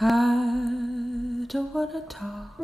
I don't wanna talk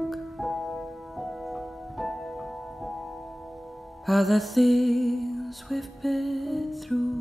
about the things we've been through,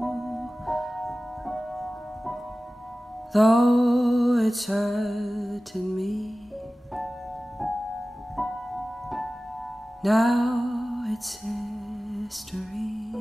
though it's hurting me. Now it's history.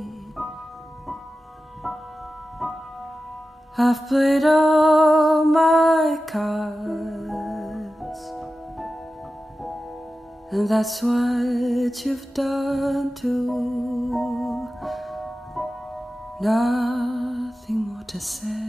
I've played all my cards, and that's what you've done too. Nothing more to say,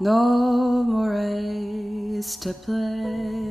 no more race to play.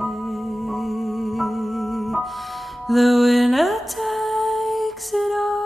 The winner takes it all.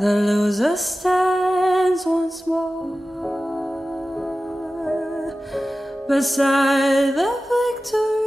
The loser stands once more beside the victory.